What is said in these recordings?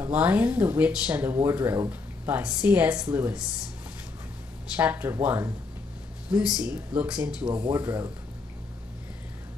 The Lion, the Witch, and the Wardrobe by C.S. Lewis. Chapter 1 Lucy Looks into a Wardrobe.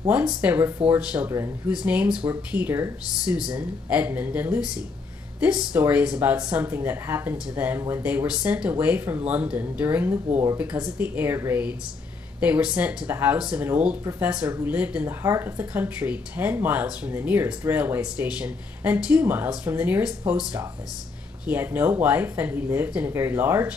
Once there were four children whose names were Peter, Susan, Edmund, and Lucy. This story is about something that happened to them when they were sent away from London during the war because of the air raids. They were sent to the house of an old professor who lived in the heart of the country, ten miles from the nearest railway station and two miles from the nearest post office. He had no wife, and he lived in a very large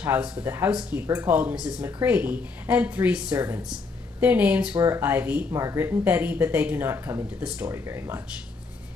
house with a housekeeper called Mrs. Macready and three servants. Their names were Ivy, Margaret, and Betty, but they do not come into the story very much.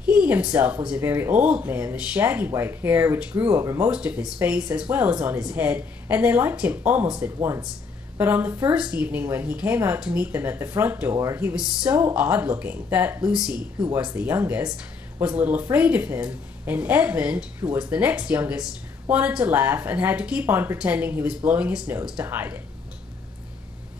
He himself was a very old man with shaggy white hair which grew over most of his face as well as on his head, and they liked him almost at once. But on the first evening when he came out to meet them at the front door, he was so odd looking that Lucy, who was the youngest, was a little afraid of him, and Edmund, who was the next youngest, wanted to laugh and had to keep on pretending he was blowing his nose to hide it.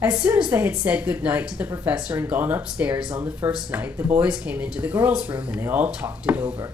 As soon as they had said good night to the professor and gone upstairs on the first night, the boys came into the girls' room and they all talked it over.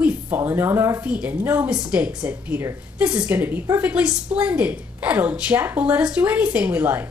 We've fallen on our feet, and no mistake, said Peter. This is going to be perfectly splendid. That old chap will let us do anything we like.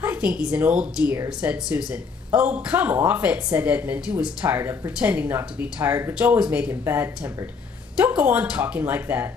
I think he's an old dear, said Susan. Oh, come off it, said Edmund, who was tired of pretending not to be tired, which always made him bad tempered. Don't go on talking like that.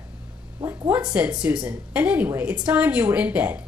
Like what? said Susan. And anyway, it's time you were in bed.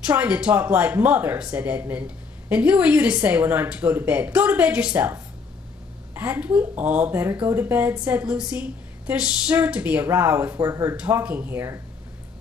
Trying to talk like mother, said Edmund. And who are you to say when I'm to go to bed? Go to bed yourself. Hadn't we all better go to bed? said Lucy. There's sure to be a row if we're heard talking here.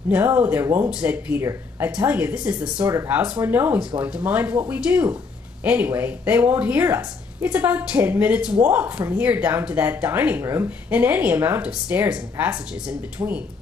No, there won't, said Peter. I tell you, this is the sort of house where no one's going to mind what we do. Anyway, they won't hear us. It's about ten minutes' walk from here down to that dining room, and any amount of stairs and passages in between.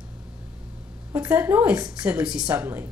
What's that noise? said Lucy suddenly.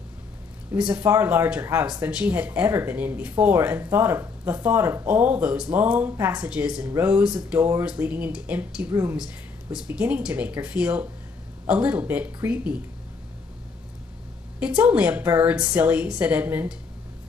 It was a far larger house than she had ever been in before, and thought of the thought of all those long passages and rows of doors leading into empty rooms was beginning to make her feel a little bit creepy. It's only a bird, silly, said Edmund.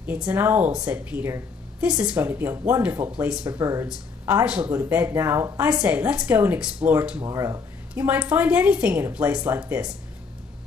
It's an owl, said Peter. This is going to be a wonderful place for birds. I shall go to bed now. I say, let's go and explore tomorrow. You might find anything in a place like this.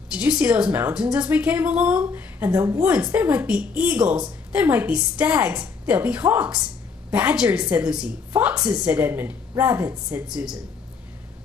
Did you see those mountains as we came along? And the woods, there might be eagles, there might be stags, there'll be hawks. Badgers, said Lucy. Foxes, said Edmund. Rabbits, said Susan.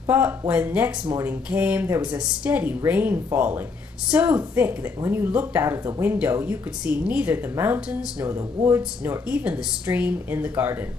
But when next morning came, there was a steady rain falling, so thick that when you looked out of the window, you could see neither the mountains, nor the woods, nor even the stream in the garden.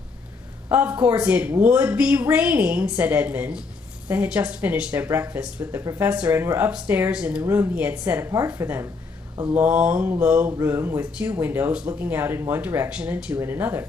Of course, it would be raining, said Edmund. They had just finished their breakfast with the professor and were upstairs in the room he had set apart for them a long, low room with two windows looking out in one direction and two in another.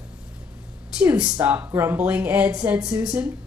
Do stop grumbling, Ed, said Susan.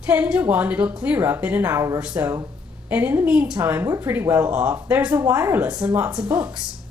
Ten to one it'll clear up in an hour or so. And in the meantime, we're pretty well off. There's a wireless and lots of books.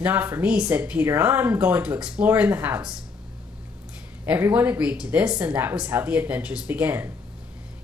Not for me, said Peter. I'm going to explore in the house. Everyone agreed to this, and that was how the adventures began.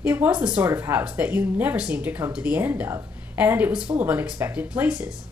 It was the sort of house that you never seemed to come to the end of, and it was full of unexpected places.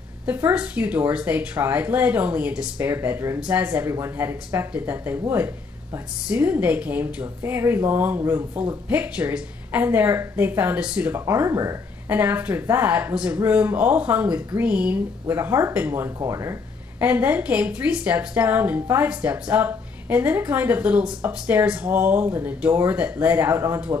The first few doors they tried led only into spare bedrooms, as everyone had expected that they would, but soon they came to a very long room full of pictures, and there they found a suit of armor, and after that was a room all hung with green, with a harp in one corner, and then came three steps down and five steps up, and then a kind of little upstairs hall and a door that led out onto a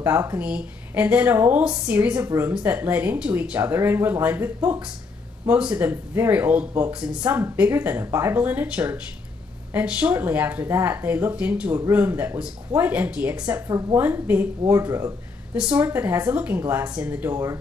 balcony, and then a whole series of rooms that led into each other and were lined with books, most of them very old books, and some bigger than a Bible in a church. And shortly after that, they looked into a room that was quite empty except for one big wardrobe, the sort that has a looking glass in the door.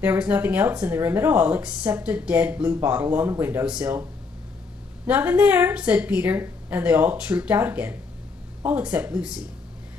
There was nothing else in the room at all except a dead blue bottle on the window sill. Nothing there, said Peter, and they all trooped out again, all except Lucy.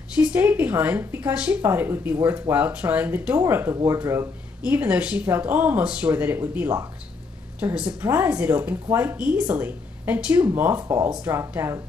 She stayed behind because she thought it would be worth while trying the door of the wardrobe, even though she felt almost sure that it would be locked. To her surprise, it opened quite easily, and two mothballs dropped out.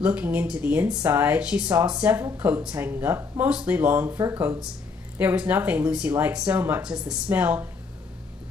Looking into the inside, she saw several coats hanging up, mostly long fur coats. There was nothing Lucy liked so much as the smell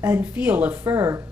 and feel of fur.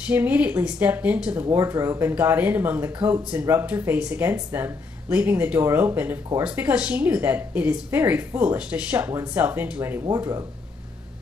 She immediately stepped into the wardrobe and got in among the coats and rubbed her face against them, leaving the door open, of course, because she knew that it is very foolish to shut oneself into any wardrobe.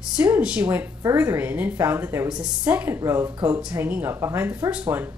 Soon she went further in and found that there was a second row of coats hanging up behind the first one.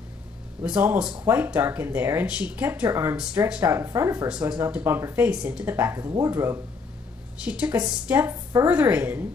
It was almost quite dark in there, and she kept her arms stretched out in front of her so as not to bump her face into the back of the wardrobe. She took a step further in,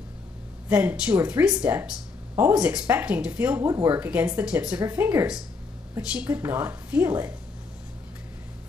then two or three steps, always expecting to feel woodwork against the tips of her fingers, but she could not feel it.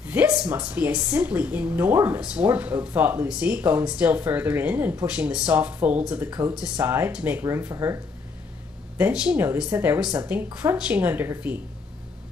This must be a simply enormous wardrobe, thought Lucy, going still further in and pushing the soft folds of the coats aside to make room for her. Then she noticed that there was something crunching under her feet.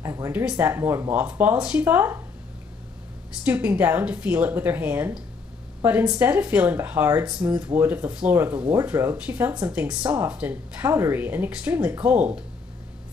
I wonder is that more mothballs, she thought, stooping down to feel it with her hand. But instead of feeling the hard, smooth wood of the floor of the wardrobe, she felt something soft and powdery and extremely cold.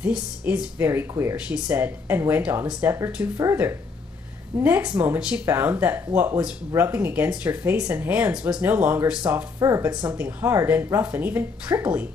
This is very queer, she said, and went on a step or two further. Next moment she found that what was rubbing against her face and hands was no longer soft fur, but something hard and rough and even prickly.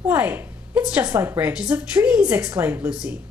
Why, it's just like branches of trees, exclaimed Lucy.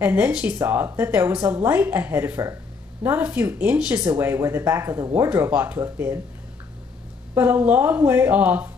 And then she saw that there was a light ahead of her, not a few inches away where the back of the wardrobe ought to have been, but a long way off.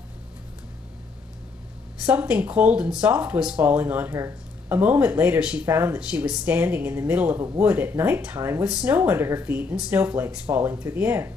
Something cold and soft was falling on her. A moment later, she found that she was standing in the middle of a wood at night time with snow under her feet and snowflakes falling through the air.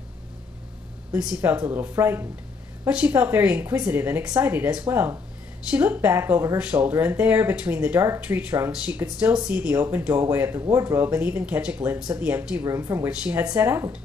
Lucy felt a little frightened, but she felt very inquisitive and excited as well. She looked back over her shoulder, and there, between the dark tree trunks, she could still see the open doorway of the wardrobe and even catch a glimpse of the empty room from which she had set out.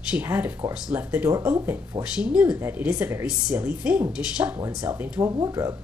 She had, of course, left the door open, for she knew that it is a very silly thing to shut oneself into a wardrobe.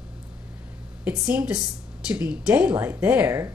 It seemed to, to be daylight there.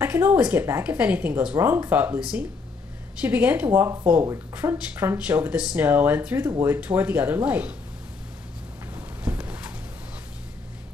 I can always get back if anything goes wrong, thought Lucy. She began to walk forward, crunch, crunch over the snow and through the wood toward the other light.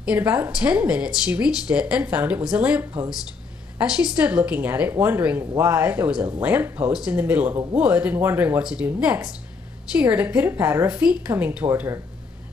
In about ten minutes she reached it and found it was a lamp post. As she stood looking at it, wondering why there was a lamp post in the middle of a wood and wondering what to do next, she heard a pitter patter of feet coming toward her.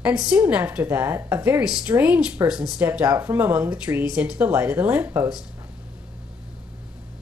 And soon after that, a very strange person stepped out from among the trees into the light of the lamp post.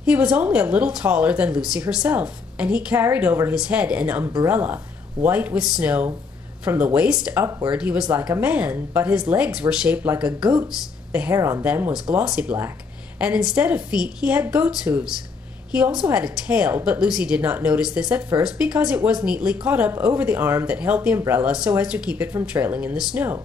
He was only a little taller than Lucy herself, and he carried over his head an umbrella, white with snow, from the waist upward he was like a man, but his legs were shaped like a goat's. The hair on them was glossy black, and instead of feet he had goat's hooves. He also had a tail, but Lucy did not notice this at first because it was neatly caught up over the arm that held the umbrella so as to keep it from trailing in the snow.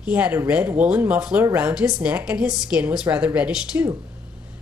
He had a red woolen muffler around his neck, and his skin was rather reddish too.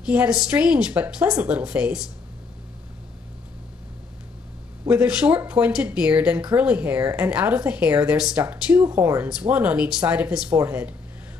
He had a strange but pleasant little face, with a short pointed beard and curly hair, and out of the hair there stuck two horns, one on each side of his forehead.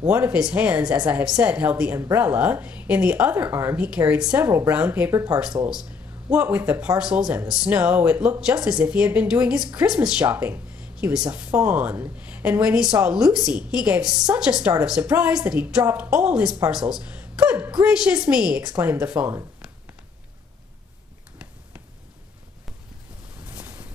One of his hands, as I have said, held the umbrella. In the other arm he carried several brown paper parcels. What with the parcels and the snow, it looked just as if he had been doing his Christmas shopping. He was a faun, and when he saw Lucy, he gave such a start of surprise that he dropped all his parcels. Good gracious me! exclaimed the faun.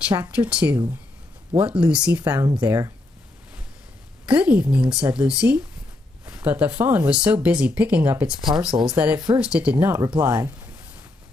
Chapter 2 What Lucy Found There. Good evening, said Lucy. But the faun was so busy picking up its parcels that at first it did not reply.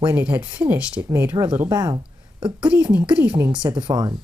When it had finished, it made her a little bow. Uh, good evening, good evening, said the faun.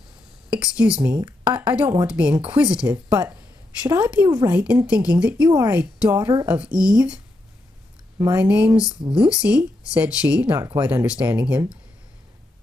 Excuse me, I, I don't want to be inquisitive, but should I be right in thinking that you are a daughter of Eve? My name's Lucy, said she, not quite understanding him.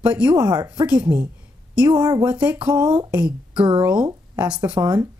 But you are, forgive me, you are what they call a girl? asked the faun.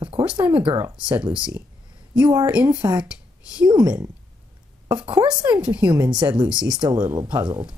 Of course I'm a girl, said Lucy. You are, in fact, human. Of course I'm human, said Lucy, still a little puzzled.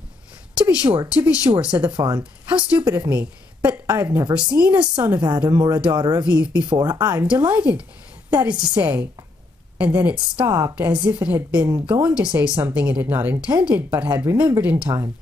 To be sure, to be sure, said the faun. How stupid of me. But I've never seen a son of Adam or a daughter of Eve before. I'm delighted. That is to say, and then it stopped as if it had been going to say something it had not intended, but had remembered in time.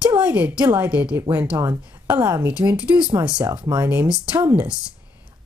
Delighted, delighted, it went on. Allow me to introduce myself. My name is Tumnus.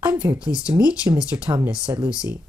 I'm very pleased to meet you, Mr. Tumnus, said Lucy.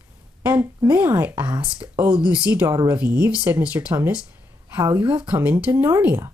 And may I ask, O Lucy, daughter of Eve, said Mr. Tumnus, how you have come into Narnia?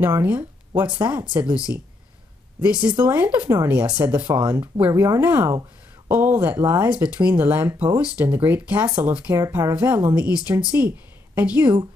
Narnia? What's that? said Lucy. This is the land of Narnia, said the faun, where we are now, all that lies between the lamp post and the great castle of Cair Paravel on the eastern sea. And you,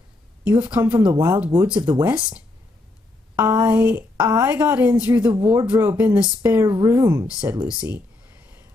you have come from the wild woods of the west? I I got in through the wardrobe in the spare room, said Lucy.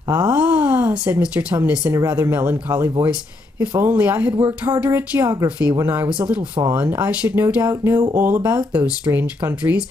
Ah, said Mr. Tumnus in a rather melancholy voice. If only I had worked harder at geography when I was a little faun, I should no doubt know all about those strange countries.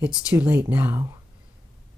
It's too late now.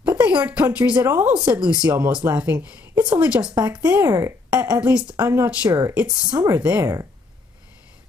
But they aren't countries at all, said Lucy, almost laughing. It's only just back there. A- at least, I'm not sure. It's summer there.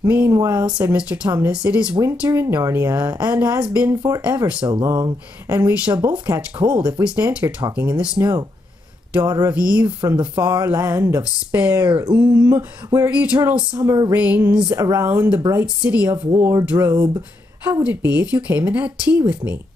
Meanwhile, said Mr. Tumnus, it is winter in Narnia, and has been for ever so long, and we shall both catch cold if we stand here talking in the snow. Daughter of Eve from the far land of Spare Oom, where eternal summer reigns around the bright city of Wardrobe, how would it be if you came and had tea with me?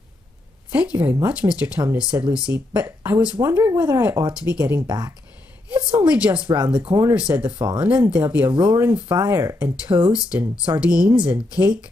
Thank you very much, Mr. Tumnus, said Lucy, but I was wondering whether I ought to be getting back. It's only just round the corner, said the faun, and there'll be a roaring fire, and toast, and sardines, and cake.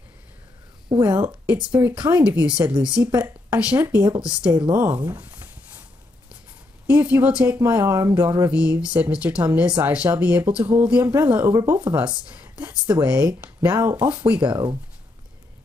Well, it's very kind of you, said Lucy, but I shan't be able to stay long. If you will take my arm, daughter of Eve, said Mr. Tumnus, I shall be able to hold the umbrella over both of us. That's the way. Now off we go.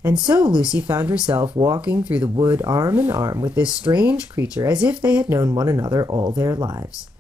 And so Lucy found herself walking through the wood arm in arm with this strange creature as if they had known one another all their lives.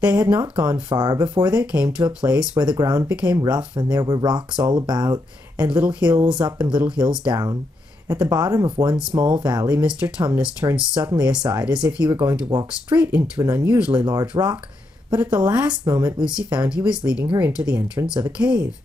They had not gone far before they came to a place where the ground became rough and there were rocks all about, and little hills up and little hills down. At the bottom of one small valley, Mr. Tumnus turned suddenly aside as if he were going to walk straight into an unusually large rock, but at the last moment Lucy found he was leading her into the entrance of a cave.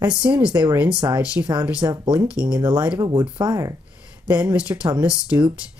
As soon as they were inside, she found herself blinking in the light of a wood fire. Then Mr. Tumnus stooped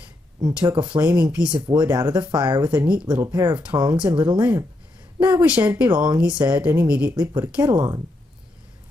and took a flaming piece of wood out of the fire with a neat little pair of tongs and little lamp. Now we shan't be long, he said, and immediately put a kettle on.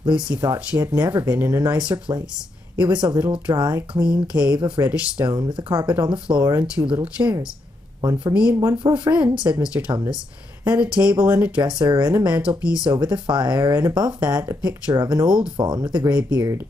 Lucy thought she had never been in a nicer place. It was a little dry, clean cave of reddish stone, with a carpet on the floor and two little chairs. One for me and one for a friend, said Mr. Tumnus, and a table and a dresser and a mantelpiece over the fire, and above that a picture of an old faun with a grey beard.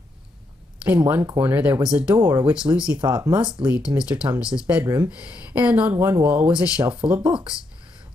In one corner there was a door which Lucy thought must lead to Mr. Tumnus's bedroom, and on one wall was a shelf full of books.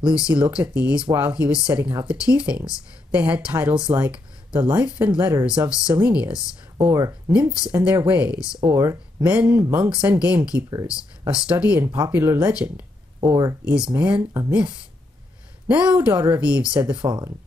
Lucy looked at these while he was setting out the tea things. They had titles like The Life and Letters of Silenus, or Nymphs and Their Ways, or Men, Monks, and Gamekeepers, A Study in Popular Legend, or Is Man a Myth? Now, daughter of Eve, said the faun.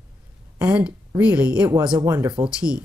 And really it was a wonderful tea.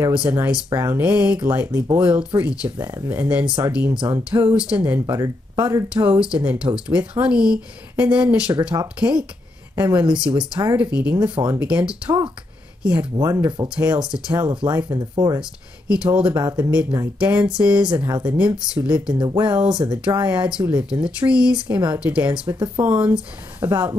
There was a nice brown egg, lightly boiled, for each of them, and then sardines on toast, and then buttered buttered toast, and then toast with honey, and then a sugar topped cake. And when Lucy was tired of eating, the faun began to talk. He had wonderful tales to tell of life in the forest. He told about the midnight dances, and how the nymphs who lived in the wells and the dryads who lived in the trees came out to dance with the fauns, about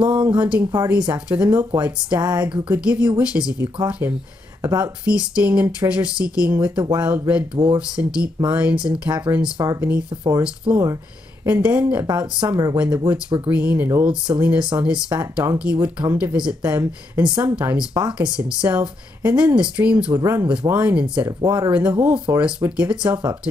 long hunting parties after the milk-white stag who could give you wishes if you caught him, about feasting and treasure seeking with the wild red dwarfs in deep mines and caverns far beneath the forest floor. And then about summer, when the woods were green, and old Silenus on his fat donkey would come to visit them, and sometimes Bacchus himself, and then the streams would run with wine instead of water, and the whole forest would give itself up to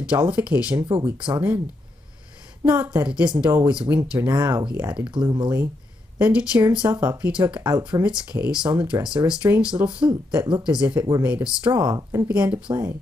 jollification for weeks on end. Not that it isn't always winter now, he added gloomily. Then, to cheer himself up, he took out from its case on the dresser a strange little flute that looked as if it were made of straw, and began to play.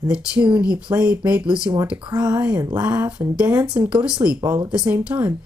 And the tune he played made Lucy want to cry and laugh and dance and go to sleep all at the same time.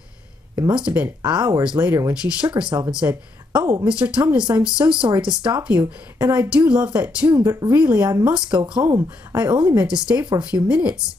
It must have been hours later when she shook herself and said, Oh, Mr. Tumnus, I'm so sorry to stop you, and I do love that tune, but really I must go home. I only meant to stay for a few minutes.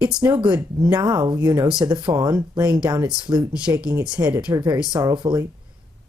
It's no good now, you know, said the faun, laying down its flute and shaking its head at her very sorrowfully.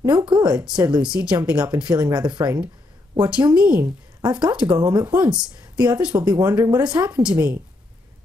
No good, said Lucy, jumping up and feeling rather frightened. What do you mean? I've got to go home at once. The others will be wondering what has happened to me.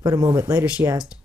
But a moment later she asked,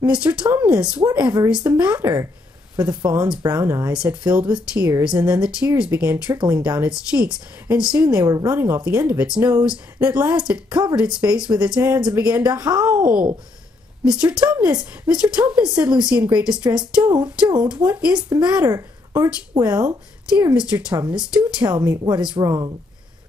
Mr. Tumnus, whatever is the matter? For the faun's brown eyes had filled with tears, and then the tears began trickling down its cheeks, and soon they were running off the end of its nose, and at last it covered its face with its hands and began to howl. Mr. Tumnus, Mr. Tumnus, said Lucy in great distress, don't, don't. What is the matter? Aren't you well? Dear Mr. Tumnus, do tell me what is wrong.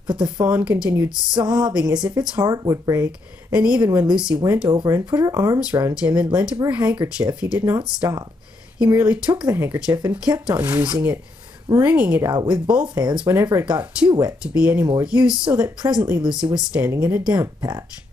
But the faun continued sobbing as if its heart would break, and even when Lucy went over and put her arms round him and lent him her handkerchief, he did not stop. He merely took the handkerchief and kept on using it, wringing it out with both hands whenever it got too wet to be any more use, so that presently Lucy was standing in a damp patch.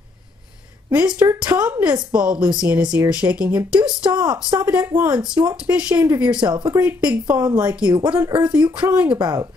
Mr. Tumnus, bawled Lucy in his ear, shaking him. Do stop! Stop it at once! You ought to be ashamed of yourself. A great big faun like you. What on earth are you crying about?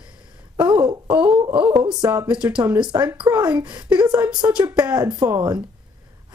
Oh, oh, oh, sobbed Mr. Tumnus. I'm crying because I'm such a bad faun.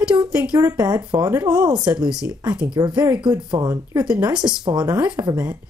I don't think you're a bad faun at all, said Lucy. I think you're a very good faun. You're the nicest faun I've ever met.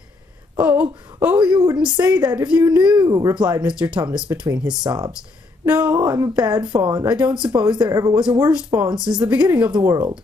Oh, oh, you wouldn't say that if you knew, replied Mr. Tumnus between his sobs. No, I'm a bad faun. I don't suppose there ever was a worse faun since the beginning of the world.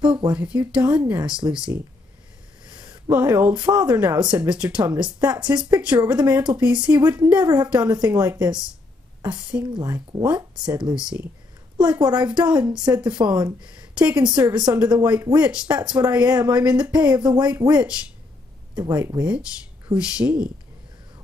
But what have you done? asked Lucy. My old father now, said Mr. Tumnus. That's his picture over the mantelpiece. He would never have done a thing like this. A thing like what? said Lucy. Like what I've done, said the faun. Taken service under the White Witch. That's what I am. I'm in the pay of the White Witch. The White Witch? Who's she?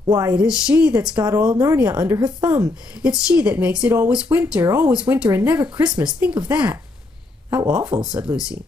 Why, it is she that's got all Narnia under her thumb. It's she that makes it always winter, always winter, and never Christmas. Think of that. How awful, said Lucy.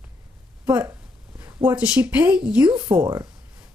But what does she pay you for?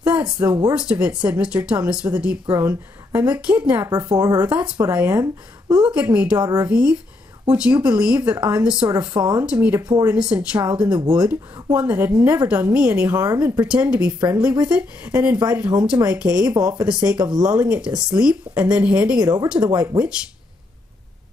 That's the worst of it, said Mr. Tumnus with a deep groan. I'm a kidnapper for her, that's what I am. Look at me, daughter of Eve. Would you believe that I'm the sort of faun to meet a poor innocent child in the wood, one that had never done me any harm, and pretend to be friendly with it, and invite it home to my cave, all for the sake of lulling it to sleep, and then handing it over to the White Witch?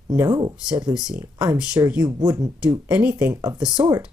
No, said Lucy, I'm sure you wouldn't do anything of the sort.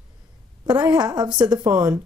But I have, said the faun.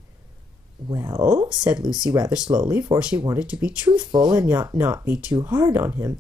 Well, said Lucy rather slowly, for she wanted to be truthful and not, not be too hard on him.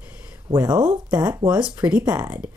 Well, that was pretty bad.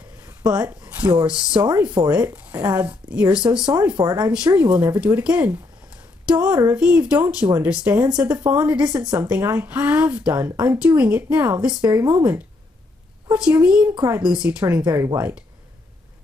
But you're sorry for it. Uh, you're so sorry for it, I'm sure you will never do it again. Daughter of Eve, don't you understand? said the faun. It isn't something I have done. I'm doing it now, this very moment. What do you mean? cried Lucy, turning very white.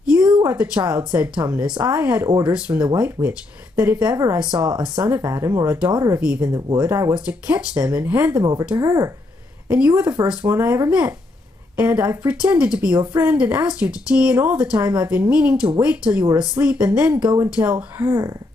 You are the child, said Tumnus. I had orders from the White Witch that if ever I saw a son of Adam or a daughter of Eve in the wood, I was to catch them and hand them over to her. And you are the first one I ever met. And I've pretended to be your friend and asked you to tea, and all the time I've been meaning to wait till you were asleep and then go and tell her.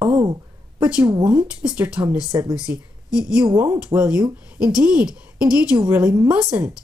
Oh, but you won't, Mr. Tumnus, said Lucy. You won't, will you? Indeed, indeed, you really mustn't.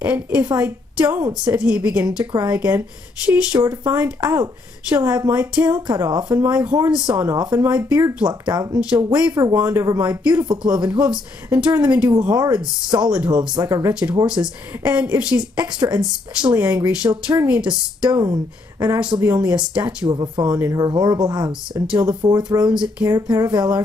And if I don't, said he, beginning to cry again. She's sure to find out. She'll have my tail cut off, and my horns sawn off, and my beard plucked out, and she'll wave her wand over my beautiful cloven hoofs, and turn them into horrid solid hoofs, like a wretched horse's. And if she's extra and specially angry, she'll turn me into stone, and I shall be only a statue of a faun in her horrible house, until the four thrones at Cair Paravel are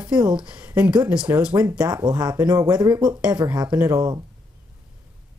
filled, and goodness knows when that will happen, or whether it will ever happen at all.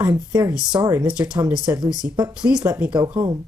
I'm very sorry, Mr. Tumnus, said Lucy, but please let me go home.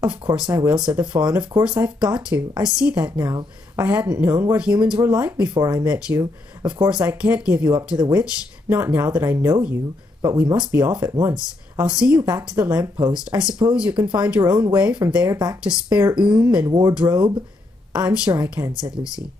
Of course I will, said the faun. Of course I've got to. I see that now. I hadn't known what humans were like before I met you. Of course I can't give you up to the witch, not now that I know you, but we must be off at once. I'll see you back to the lamp post. I suppose you can find your own way from there back to Spare Oom and Wardrobe. I'm sure I can, said Lucy.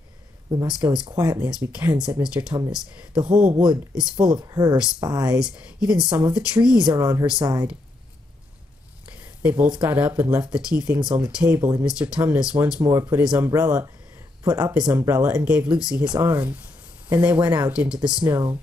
We must go as quietly as we can, said Mr. Tumnus. The whole wood is full of her spies. Even some of the trees are on her side. They both got up and left the tea things on the table, and Mr. Tumnus once more put his umbrella, put up his umbrella, and gave Lucy his arm. And they went out into the snow.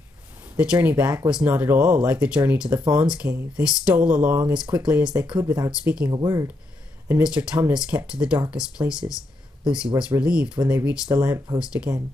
The journey back was not at all like the journey to the faun's cave. They stole along as quickly as they could without speaking a word, and Mr. Tumnus kept to the darkest places. Lucy was relieved when they reached the lamp post again.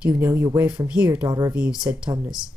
Do you know your way from here, daughter of Eve? said Tumnus.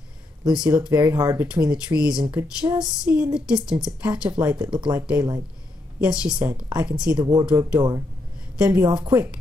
Lucy looked very hard between the trees and could just see in the distance a patch of light that looked like daylight. Yes, she said, I can see the wardrobe door. Then be off quick.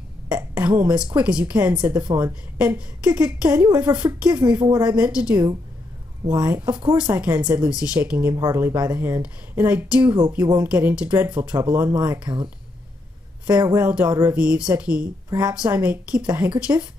Home as quick as you can, said the faun. And c- c- can you ever forgive me for what I meant to do? Why, of course I can, said Lucy, shaking him heartily by the hand, and I do hope you won't get into dreadful trouble on my account. Farewell, daughter of Eve, said he. Perhaps I may keep the handkerchief?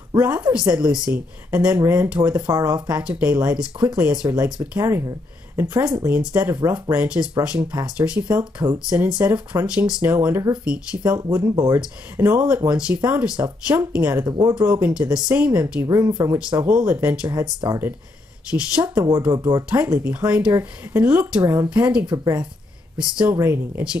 Rather, said Lucy, and then ran toward the far-off patch of daylight as quickly as her legs would carry her. And presently, instead of rough branches brushing past her, she felt coats, and instead of crunching snow under her feet, she felt wooden boards, and all at once she found herself jumping out of the wardrobe into the same empty room from which the whole adventure had started. She shut the wardrobe door tightly behind her, and looked around, panting for breath. Was still raining, and she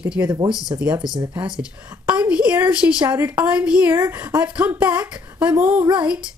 could hear the voices of the others in the passage. I'm here, she shouted. I'm here. I've come back. I'm all right.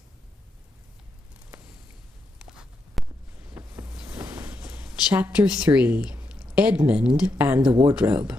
Chapter 3 Edmund and the Wardrobe.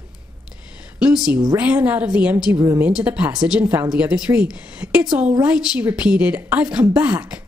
Lucy ran out of the empty room into the passage and found the other three. It's all right, she repeated. I've come back.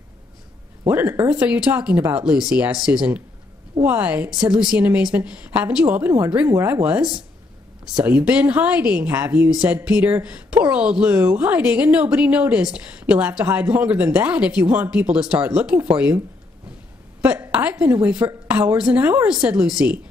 What on earth are you talking about, Lucy? asked Susan. Why, said Lucy in amazement, haven't you all been wondering where I was? So you've been hiding, have you? said Peter. Poor old Lou, hiding and nobody noticed. You'll have to hide longer than that if you want people to start looking for you. But I've been away for hours and hours, said Lucy.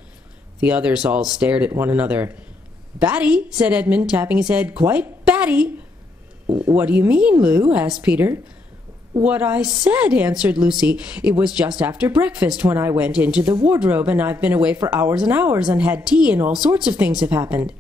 The others all stared at one another. Batty, said Edmund, tapping his head. Quite batty. What do you mean, Lou? asked Peter. What I said, answered Lucy. It was just after breakfast when I went into the wardrobe, and I've been away for hours and hours and had tea, and all sorts of things have happened.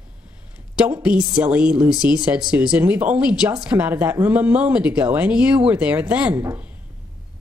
Don't be silly, Lucy, said Susan. We've only just come out of that room a moment ago, and you were there then.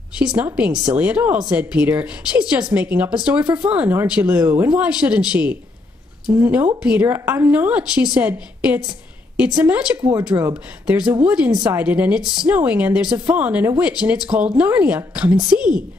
She's not being silly at all, said Peter. She's just making up a story for fun, aren't you, Lou? And why shouldn't she? No, Peter, I'm not, she said. It's it's a magic wardrobe. There's a wood inside it, and it's snowing, and there's a faun and a witch, and it's called Narnia. Come and see.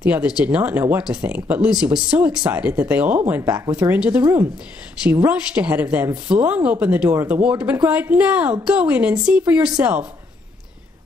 The others did not know what to think, but Lucy was so excited that they all went back with her into the room. She rushed ahead of them, flung open the door of the wardrobe, and cried, Now, go in and see for yourself.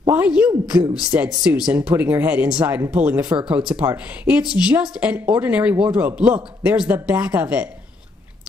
Why, you goose, said Susan, putting her head inside and pulling the fur coats apart. It's just an ordinary wardrobe. Look, there's the back of it.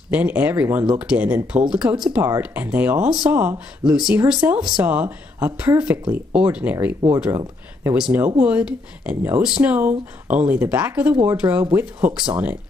Then everyone looked in and pulled the coats apart, and they all saw, Lucy herself saw, a perfectly ordinary wardrobe. There was no wood and no snow, only the back of the wardrobe with hooks on it.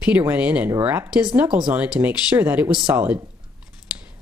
Peter went in and rapped his knuckles on it to make sure that it was solid.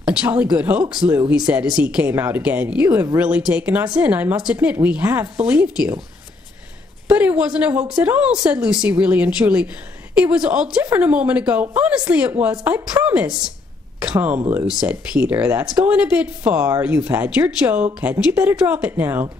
A jolly good hoax, Lou, he said as he came out again. You have really taken us in, I must admit. We have believed you. But it wasn't a hoax at all, said Lucy, really and truly. It was all different a moment ago. Honestly, it was. I promise. Come, Lou, said Peter. That's going a bit far. You've had your joke. Hadn't you better drop it now?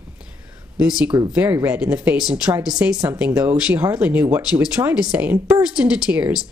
Lucy grew very red in the face and tried to say something, though she hardly knew what she was trying to say, and burst into tears.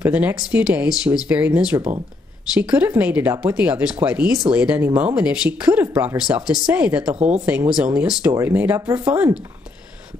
For the next few days she was very miserable. She could have made it up with the others quite easily at any moment if she could have brought herself to say that the whole thing was only a story made up for fun.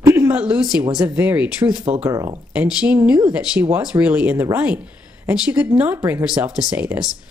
but Lucy was a very truthful girl, and she knew that she was really in the right, and she could not bring herself to say this.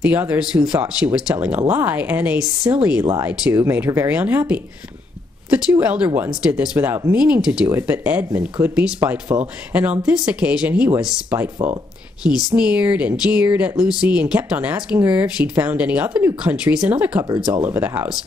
The others who thought she was telling a lie, and a silly lie too, made her very unhappy. The two elder ones did this without meaning to do it, but Edmund could be spiteful, and on this occasion he was spiteful. He sneered and jeered at Lucy and kept on asking her if she'd found any other new countries in other cupboards all over the house.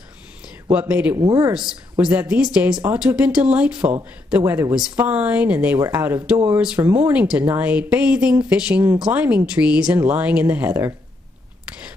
What made it worse was that these days ought to have been delightful. The weather was fine, and they were out of doors from morning to night, bathing, fishing, climbing trees, and lying in the heather.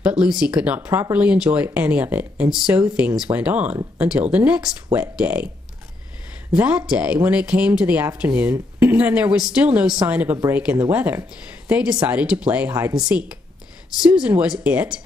But Lucy could not properly enjoy any of it, and so things went on until the next wet day. That day, when it came to the afternoon, and there was still no sign of a break in the weather, they decided to play hide and seek. Susan was it,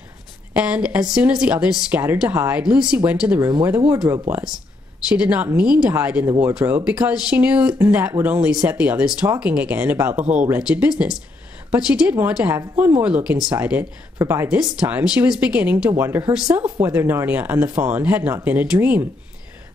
and as soon as the others scattered to hide, Lucy went to the room where the wardrobe was. She did not mean to hide in the wardrobe because she knew that would only set the others talking again about the whole wretched business. But she did want to have one more look inside it, for by this time she was beginning to wonder herself whether Narnia and the faun had not been a dream.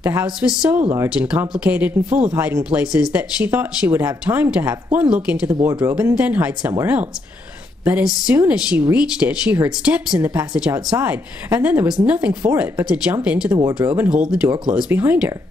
The house was so large and complicated and full of hiding places that she thought she would have time to have one look into the wardrobe and then hide somewhere else. But as soon as she reached it, she heard steps in the passage outside, and then there was nothing for it but to jump into the wardrobe and hold the door closed behind her.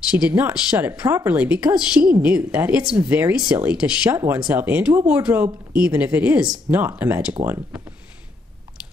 She did not shut it properly because she knew that it's very silly to shut oneself into a wardrobe, even if it is not a magic one.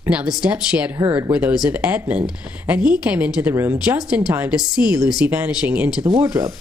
Now, the steps she had heard were those of Edmund, and he came into the room just in time to see Lucy vanishing into the wardrobe.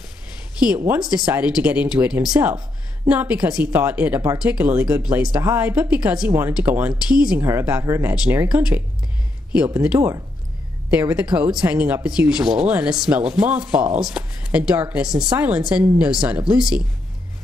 He at once decided to get into it himself, not because he thought it a particularly good place to hide, but because he wanted to go on teasing her about her imaginary country. He opened the door. There were the coats hanging up as usual, and a smell of mothballs, and darkness and silence, and no sign of Lucy.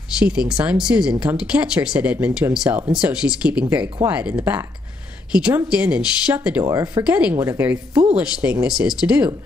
She thinks I'm Susan, come to catch her, said Edmund to himself, and so she's keeping very quiet in the back. He jumped in and shut the door, forgetting what a very foolish thing this is to do.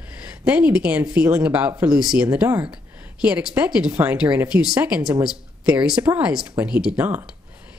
Then he began feeling about for Lucy in the dark. He had expected to find her in a few seconds and was very surprised when he did not.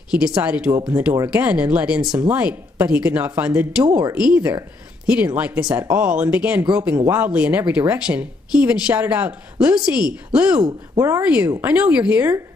He decided to open the door again and let in some light, but he could not find the door either. He didn't like this at all and began groping wildly in every direction. He even shouted out, Lucy! Lou! Where are you? I know you're here!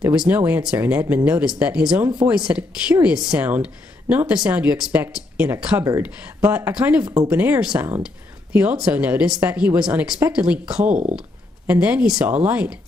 There was no answer, and Edmund noticed that his own voice had a curious sound, Not the sound you expect in a cupboard, but a kind of open air sound. He also noticed that he was unexpectedly cold, and then he saw a light.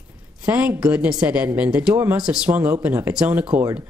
Thank goodness, said Edmund. The door must have swung open of its own accord.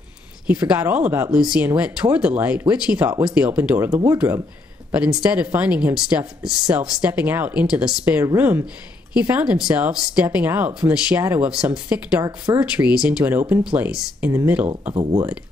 He forgot all about Lucy and went toward the light, which he thought was the open door of the wardrobe. But instead of finding himself stepping out into the spare room, he found himself stepping out from the shadow of some thick dark fir trees into an open place in the middle of a wood.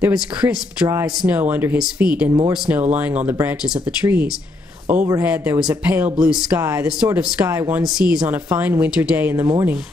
There was crisp, dry snow under his feet, and more snow lying on the branches of the trees. Overhead there was a pale blue sky, the sort of sky one sees on a fine winter day in the morning.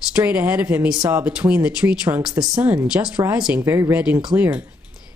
Straight ahead of him he saw between the tree trunks the sun, just rising, very red and clear.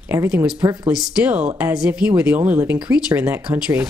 Everything was perfectly still, as if he were the only living creature in that country.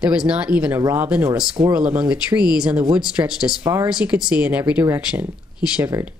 There was not even a robin or a squirrel among the trees, and the wood stretched as far as he could see in every direction. He shivered.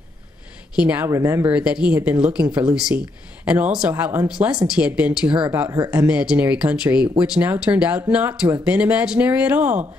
He now remembered that he had been looking for Lucy, and also how unpleasant he had been to her about her imaginary country, which now turned out not to have been imaginary at all.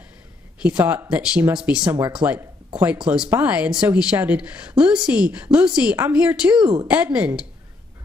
He thought that she must be somewhere quite, quite close by, and so he shouted, Lucy, Lucy, I'm here too, Edmund.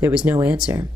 There was no answer.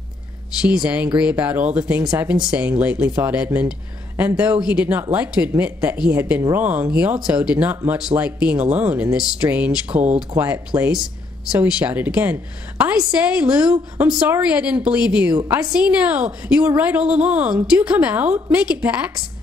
She's angry about all the things I've been saying lately, thought Edmund, and though he did not like to admit that he had been wrong, he also did not much like being alone in this strange, cold, quiet place. So he shouted again, I say, Lou, I'm sorry I didn't believe you. I see now. You were right all along. Do come out. Make it, Pax.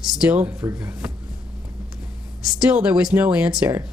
Still. Still, there was no answer.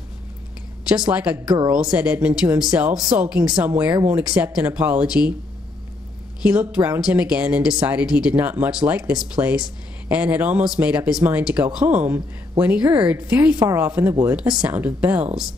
Just like a girl, said Edmund to himself, sulking somewhere, won't accept an apology. He looked round him again and decided he did not much like this place, and had almost made up his mind to go home, when he heard, very far off in the wood, a sound of bells.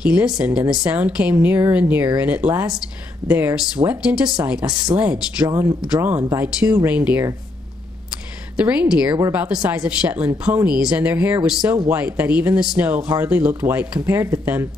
He listened, and the sound came nearer and nearer, and at last there swept into sight a sledge drawn, drawn by two reindeer. The reindeer were about the size of Shetland ponies, and their hair was so white that even the snow hardly looked white compared with them.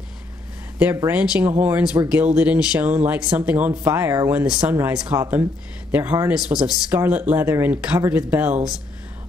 Their branching horns were gilded and shone like something on fire when the sunrise caught them. Their harness was of scarlet leather and covered with bells.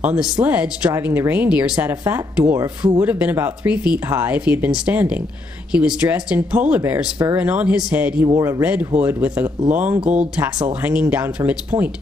On the sledge, driving the reindeer, sat a fat dwarf who would have been about three feet high if he had been standing. He was dressed in polar bear's fur, and on his head he wore a red hood with a long gold tassel hanging down from its point.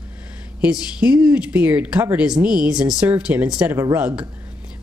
His huge beard covered his knees and served him instead of a rug.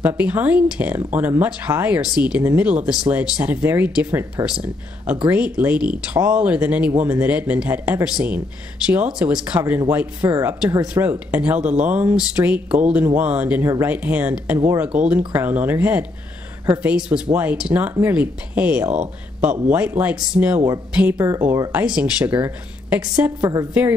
But behind him, on a much higher seat in the middle of the sledge, sat a very different person, a great lady, taller than any woman that Edmund had ever seen. She also was covered in white fur up to her throat, and held a long, straight golden wand in her right hand, and wore a golden crown on her head. Her face was white, not merely pale, but white like snow or paper or icing sugar, except for her very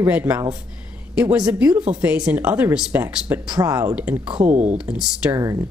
red mouth. It was a beautiful face in other respects, but proud and cold and stern.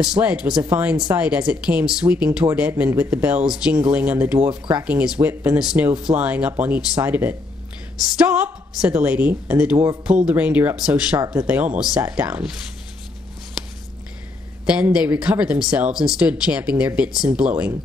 The sledge was a fine sight as it came sweeping toward Edmund with the bells jingling and the dwarf cracking his whip and the snow flying up on each side of it. Stop! said the lady, and the dwarf pulled the reindeer up so sharp that they almost sat down. Then they recovered themselves and stood champing their bits and blowing.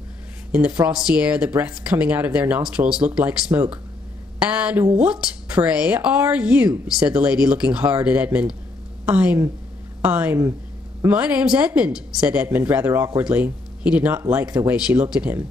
In the frosty air, the breath coming out of their nostrils looked like smoke. And what, pray, are you? said the lady, looking hard at Edmund. I'm. I'm. My name's Edmund, said Edmund rather awkwardly. He did not like the way she looked at him.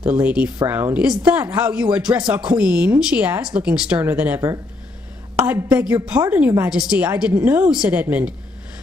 The lady frowned. Is that how you address a queen? she asked, looking sterner than ever. I beg your pardon, your majesty. I didn't know, said Edmund.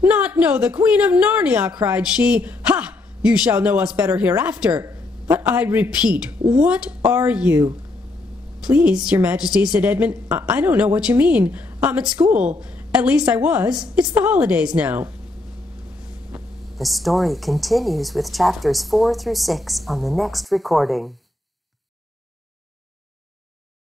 Not know the Queen of Narnia, cried she. Ha! You shall know us better hereafter. But I repeat, what are you? Please, your majesty, said Edmund, I, I don't know what you mean. I'm at school. At least I was. It's the holidays now. The story continues with chapters 4 through 6 on the next recording.